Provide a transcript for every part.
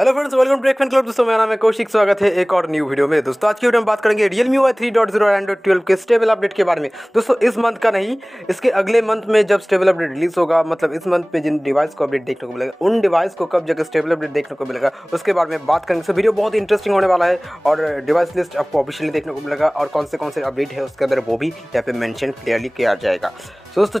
Hello friends welcome to fan club दोस्तों, मेरा नाम है कौशिक। स्वागत है एक और न्यू वीडियो में। दोस्तों, आज की वीडियो में बात करेंगे Realme Y three dot zero Android twelve के स्टेबल अपडेट के बारे में। दोस्तों, इस मंथ का नहीं, इसके अगले मंथ में जब स्टेबल अपडेट रिलीज़ होगा मतलब इस मंथ में जिन डिवाइस को अपडेट देखने को मिलेगा, उन डिवाइस को कब जगह स्टेबल अपडेट देखने को मिलेगा, उसके बारे में बात करेंगे। सो वीडियो बहुत इंटरेस्टिंग होने वाला है और डिवाइस लिस्ट आपको ऑफिशियली देखने को मिलेगा और कौन से कौन से अपडेट है उसके अंदर वो भी यहाँ पे मैंशन क्लियरली किया जाएगा। दोस्तों,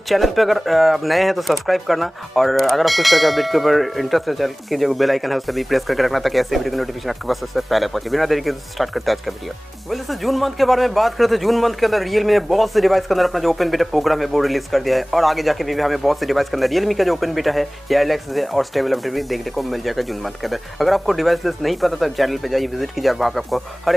चैनल पे अगर आप नए हैं तो सब्सक्राइब करना और अगर आपको इस तरह के अपडेट के ऊपर इंटरेस्ट है, चैनल की जो बेल आइकन है, उसे भी प्रेस करके रखना ताकि ऐसे वीडियो की नोटिफिकेशन आपके पास सबसे पहले पहुँचे। बिना देरी के, स्टार्ट करते हैं आज का video. Well sir June month के बारे में बात करें तो जून मंथ के अंदर रियल ने बहुत से डिवाइस के अंदर अपना जो ओपन बीटा प्रोग्राम है वो रिलीज़ कर दिया है। और आगे जाके भी हमें बहुत से डिवाइस के अंदर रियलमी का जो ओपन बीटा है, या एलेक्स है और स्टेबल अपडेट भी देखने को मिल जाएगा जून मंथ के अंदर। अगर आपको डिवाइस लिस्ट नहीं पता तो चैनल पर जाइए विज़िट कीजिए, वहाँ पर आपको हर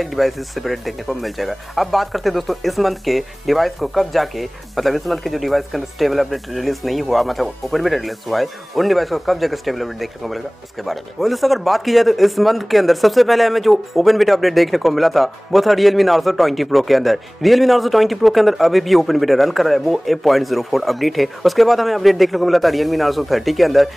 एक डिवाइस सेपरेट देखने को मिल जाएगा। अब बात करते हैं दोस्तों, इस मंथ के डिवाइस को कब जाके मतलब इस मंथ के जो डिवाइस के अंदर स्टेबल अपडेट रिलीज़ नहीं हुआ मतलब ओपन बीटा रिलीज़ हुआ है, उन डिवाइस को कब जाकर स्टेबल अपडेट देखने को मिलेगा, उसके बारे में। बोले अगर बात की जाए तो इस मंथ के अंदर सबसे पहले हमें जो ओपन बीटा अपडेट देखने को मिला था, वो था रियलमी नार्जो ट्वेंटी प्रो के अंदर। रियलमी नार्जो ट्वेंटी प्रो के अंदर अभी भी ओपन बीटा रन कर रहा है, वो A point zero four update है। उसके बाद हमें अपडेट देखने को मिला था रियलमी नार्जो थर्टी के अंदर।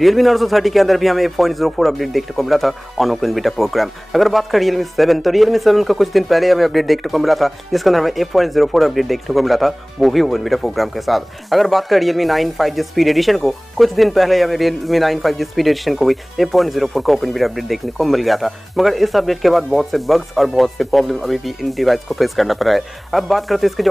रियलमी नार्जो थर्टी के अंदर भी हमें A point zero four update देखने को मिला था ऑन ओपन बीटा प्रोग्राम अगर बात करें रियलमी सेवन तो रियलमी सेवन का कुछ दिन पहले हमें अपडेट देखने को मिला था, जिसके अंदर हमें A point zero four update देखने को मिला था, वो भी ओपन बीटा प्रोग्राम के साथ। अगर बात करें Realme nine five G speed edition को, कुछ दिन पहले हमें Realme nine five G speed edition को भी ए पॉइंट ज़ीरो फोर का ओपन बीटा अपडेट देखने को मिल गया था। मगर इस अपडेट के बाद बहुत से बग्स और बहुत से प्रॉब्लम अभी भी इन डिवाइस को फेस करना पड़ा है। अब बात करते हैं इसके जो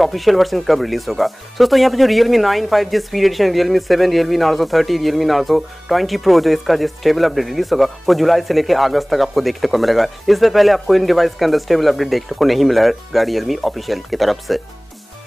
ऑफिशियल वर्जन कब रिलीज़ होगा। दोस्तों, यहाँ पे जो Realme nine five G speed edition Realme seven Realme Narzo thirty Realme Narzo twenty pro जो इसका जो स्टेबल अपडेट रिलीज़ होगा, वो जुलाई से लेकर अगस्त तक आपको देखने को मिलेगा। इससे पहले आपको इन डिवाइस के अंदर स्टेबल अपडेट देखने को नहीं मिलेगा रियलमी ऑफिशियल की तरफ़ से।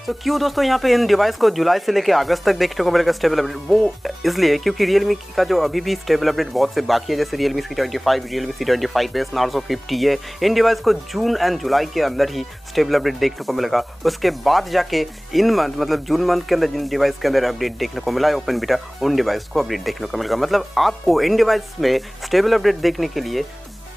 तो क्यों दोस्तों यहाँ पे इन डिवाइस को जुलाई से लेकर अगस्त तक देखने को मिलेगा स्टेबल अपडेट वो इसलिए क्योंकि रियलमी का जो अभी भी स्टेबल अपडेट बहुत से बाकी है, जैसे Realme C twenty five Realme C twenty five S Narzo fifty है इन डिवाइस को जून एंड जुलाई के अंदर ही स्टेबल अपडेट देखने को मिलेगा। उसके बाद जाके इन मंथ मतलब जून मंथ के अंदर जिन डिवाइस के अंदर अपडेट देखने को मिला है ओपन बीटा उन डिवाइस को अपडेट देखने को मिलेगा। मतलब आपको इन डिवाइस में स्टेबल अपडेट देखने के लिए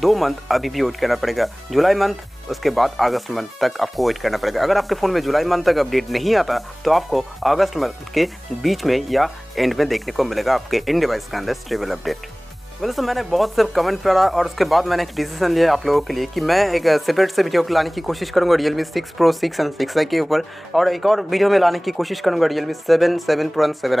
दो मंथ अभी भी वेट करना पड़ेगा। जुलाई मंथ उसके बाद अगस्त मंथ तक आपको वेट करना पड़ेगा। अगर आपके फ़ोन में जुलाई मंथ तक अपडेट नहीं आता तो आपको अगस्त मंथ के बीच में या एंड में देखने को मिलेगा आपके इन डिवाइस के अंदर स्टेबल अपडेट वैसे तो मैंने बहुत से कमेंट पढ़ा और उसके बाद मैंने एक डिसीज़न लिया आप लोगों के लिए कि मैं एक सेपरेट से वीडियो लाने की कोशिश करूँगा Realme six pro six and six i के ऊपर और एक और वीडियो में लाने की कोशिश करूँगा Realme seven seven pro and seven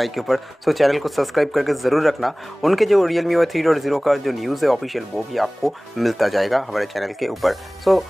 i के ऊपर सो चैनल को सब्सक्राइब करके ज़रूर रखना। उनके जो Realme Y three dot zero का जो न्यूज़ है ऑफिशियल वो भी आपको मिलता जाएगा हमारे चैनल के ऊपर। सो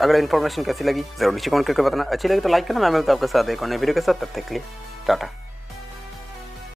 अगर इन्फॉर्मेशन कैसी लगी, ज़रूर नीचे कमेंट करके बताना। अच्छी लगी तो लाइक करना। मैं मिलता आपके साथ एक और नए वीडियो के साथ। तब तक के लिए, टाटा।